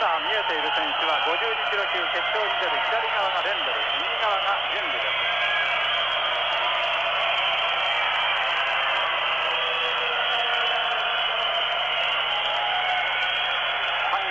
今見えている選手は52キロ級決勝に出る左側がレンデル右側が準備です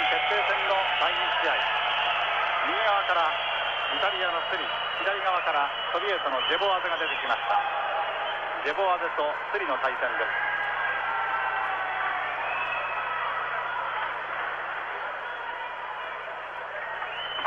決定戦の第2試合。右側からイタリアのスリ左側からソビエトのジェボワゼが出てきました。ジェボワゼとスリの対戦です。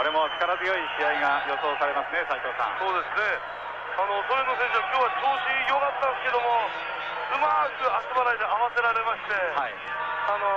これも力強い試合が予想されますね斉藤さん。そうですね。あのソ連の選手は今日は調子良かったんですけどもうまく足払いで合わせられまして、はい、あの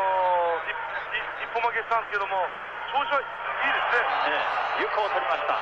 一歩負けしたんですけども調子はいいですね、えー、有効を取りました。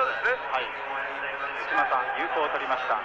ですね。はい。内股有効を取りました。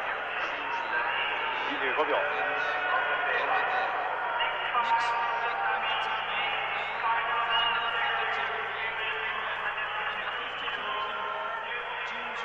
25秒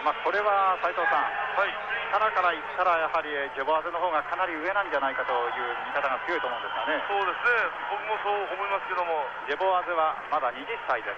まあ、これは斉藤さん、はい、力から言ったら、やはりジョバーズの方がかなり上なんじゃないかという見方が強いと思うんですがね。そうですね、僕もそう思いますけども。ジェボワーズはまだ20歳で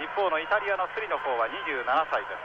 す。一方のイタリアのスリの方は27歳です。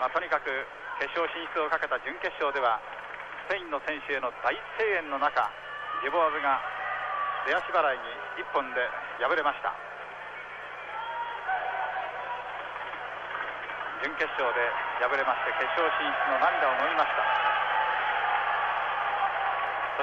まあ、とにかく決勝進出をかけた準決勝では、スペインの選手への大声援の中、ジェボワーズが出足払いに1本で敗れました。準決勝で敗れまして決勝進出の涙を飲みました。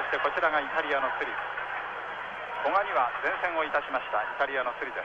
そしてこちらがイタリアのスリ古賀には前線をいたしましたイタリアのスリです。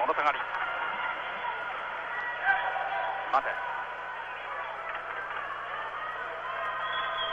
物下がり。待て。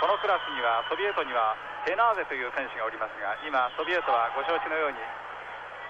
このクラスにはソビエトにはテナーゼという選手がおりますが今ソビエトはご承知のように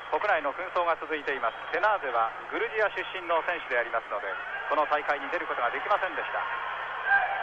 国内の紛争が続いています。テナーゼはグルジア出身の選手でありますのでこの大会に出ることができませんでした、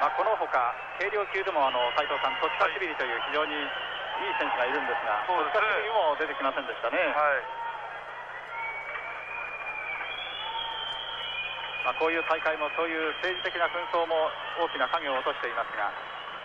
まあ、このほか軽量級でもあの斉藤さんトチカシビリという非常にいい選手がいるんですがトチカシビリも出てきませんでしたね、はい。まあ、こういう大会もそういう政治的な紛争も大きな影を落としていますが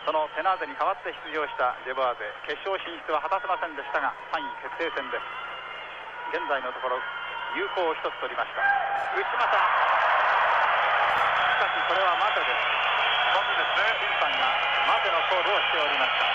そのテナーゼに代わって出場したジェボワーゼ決勝進出は果たせませんでしたが3位決定戦です。現在のところ有効を1つ取りました。内股。しかしこれは待てです。待てですね。審判が待てのコールをしておりました。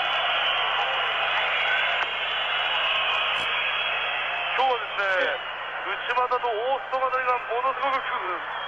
今日はですね、ええ、内股と大外刈りがものすごく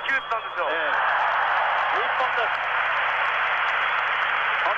切れてたんですよ、ええ、1本です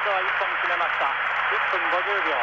度は1本決めました。1分50秒。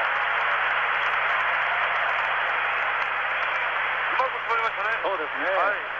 うまく決まりましたね。そうですね、はい